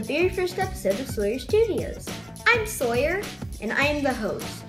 the very first episode of Sawyer Studios. I'm Sawyer, and I am the host.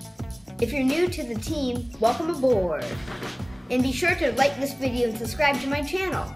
If you're new to the team, welcome aboard. And be sure to like this video and subscribe to my channel.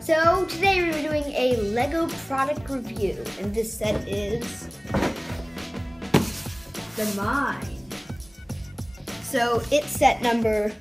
So today we're doing a Lego product review, and this set is the Mine. So it's set number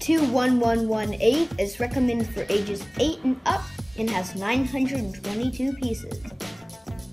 21118 is recommended for ages 8 and up and has 922 pieces.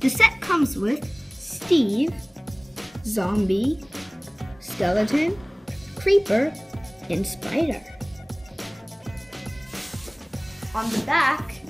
The set comes with Steve, Zombie, Skeleton, Creeper, and Spider. On the back,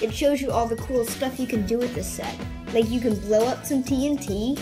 it shows you all the cool stuff you can do with this set. Like you can blow up some TNT,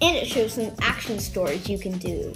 and it shows some action stories you can do.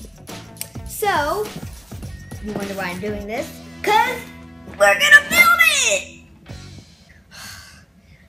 So, you wonder why I'm doing this? Cause we're gonna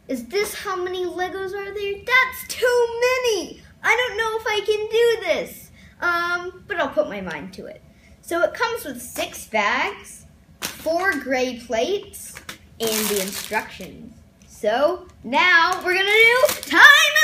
Is this how many Legos are there? That's too many! I don't know if I can do this. Um, but I'll put my mind to it. So it comes with six bags, four gray plates, and the instructions. So now we're gonna do time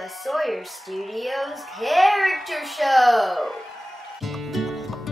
the Sawyer Studios Character Show!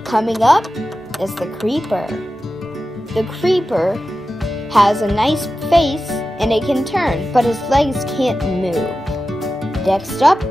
Coming up is the Creeper. The Creeper has a nice face and it can turn, but his legs can't move. Next up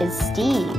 is Steve.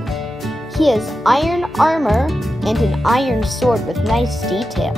He has iron armor and an iron sword with nice detail.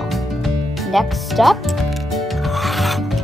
Next up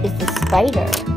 is the spider.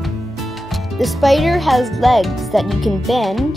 The spider has legs that you can bend,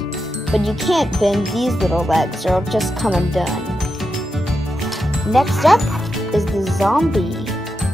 but you can't bend these little legs or it'll just come undone. Next up is the zombie.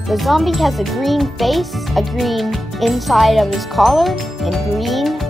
The zombie has a green face, a green inside of his collar, and green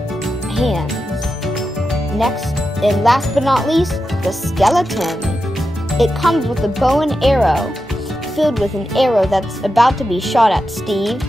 hands. Next, and last but not least, the skeleton. It comes with a bow and arrow, filled with an arrow that's about to be shot at Steve.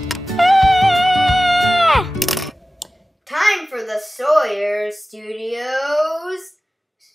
For the Sawyer Studios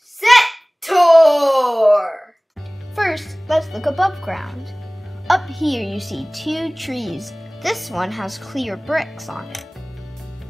set tour! First, let's look above ground. Up here you see two trees. This one has clear bricks on it.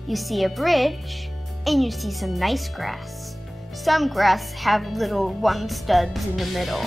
You see a bridge, and you see some nice grass. Some grass have little one studs in the middle.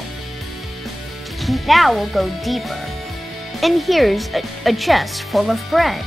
Now we'll go deeper. And here's a, a chest full of bread.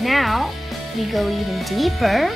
Now we go even deeper.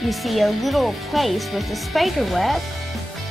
You see a little place with a spider web,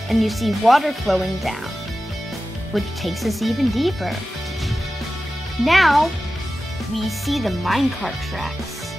and you see water flowing down, which takes us even deeper. Now we see the minecart tracks.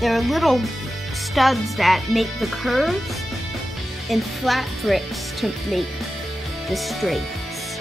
There are little studs that make the curves and flat bricks to make the straights.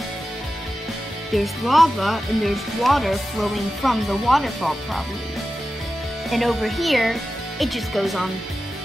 There's lava and there's water flowing from the waterfall probably. And over here, it just goes on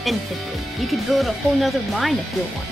infinitely. You could build a whole nother mine if you want.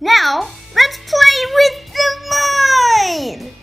Now, let's play with the mine!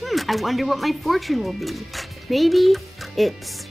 Hmm, I wonder what my fortune will be. Maybe it's,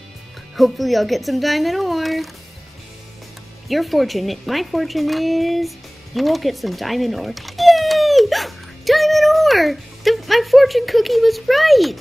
hopefully I'll get some diamond ore. Your fortune, my fortune is, you will get some diamond ore. Yay! diamond ore! The, my fortune cookie was right!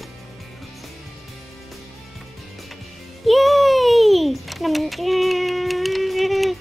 The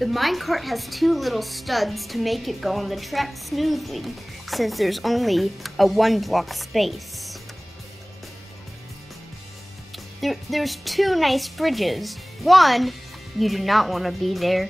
minecart has two little studs to make it go on the track smoothly, since there's only a one block space. There, there's two nice bridges. One, you do not want to be there.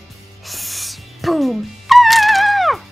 Boom! Ah!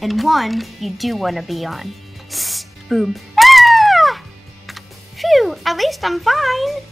And one, you do want to be on. Boom! Ah! Phew, at least I'm fine.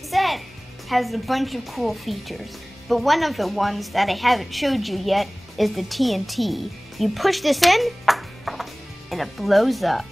Set has a bunch of cool features, but one of the ones that I haven't showed you yet is the TNT. You push this in, and it blows up.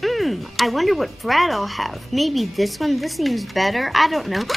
Mmm, I wonder what Brad will have. Maybe this one? This seems better. I don't know.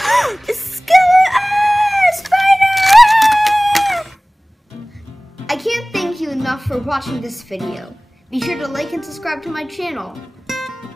I can't thank you enough for watching this video. be sure to like and subscribe to my channel.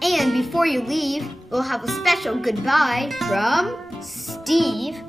And before you leave, we'll have a special goodbye from Steve.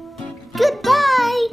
Goodbye!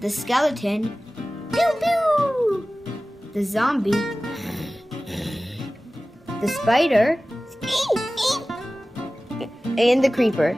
The skeleton. Pew pew! The zombie. The spider. And the creeper.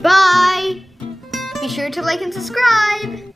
Bye! Be sure to like and subscribe.